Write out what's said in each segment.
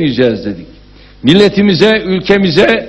etmeyeceğiz dedik. Milletimize, ülkemize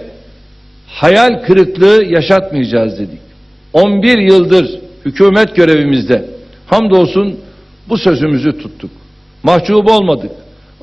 hayal kırıklığı yaşatmayacağız dedik. 11 yıldır hükümet görevimizde hamdolsun bu sözümüzü tuttuk. Mahcup olmadık.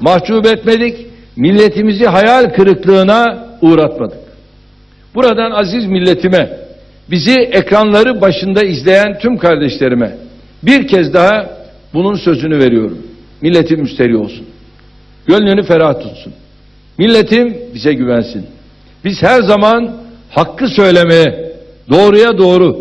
Mahcup etmedik. Milletimizi hayal kırıklığına uğratmadık. Buradan aziz milletime, bizi ekranları başında izleyen tüm kardeşlerime bir kez daha bunun sözünü veriyorum. Milletim müsterih olsun. Gönlünü ferah tutsun. Milletim bize güvensin. Biz her zaman hakkı söylemeye, doğruya doğru,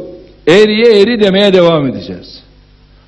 eğriye eğri demeye devam edeceğiz.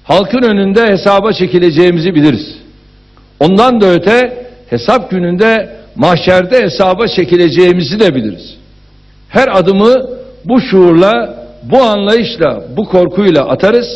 Halkın önünde hesaba çekileceğimizi biliriz. Ondan da öte hesap gününde mahşerde hesaba çekileceğimizi de biliriz. Her adımı bu şuurla, bu anlayışla, bu korkuyla atarız.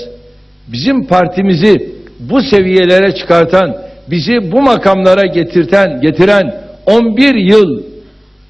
Bizim partimizi bu seviyelere çıkartan, bizi bu makamlara getirten, getiren 11 yıl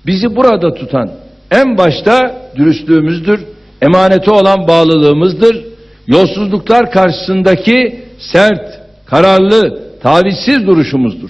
bizi burada tutan en başta dürüstlüğümüzdür, emanete olan bağlılığımızdır. Yolsuzluklar karşısındaki sert, kararlı, tavizsiz duruşumuzdur.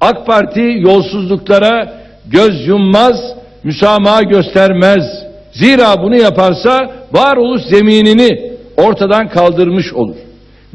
AK Parti yolsuzluklara göz yummaz, müsamaha göstermez. Zira bunu yaparsa varoluş zeminini ortadan kaldırmış olur.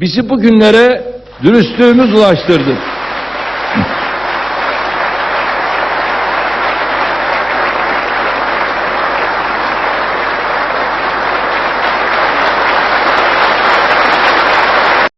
Bizi bugünlere dürüstlüğümüz ulaştırdı.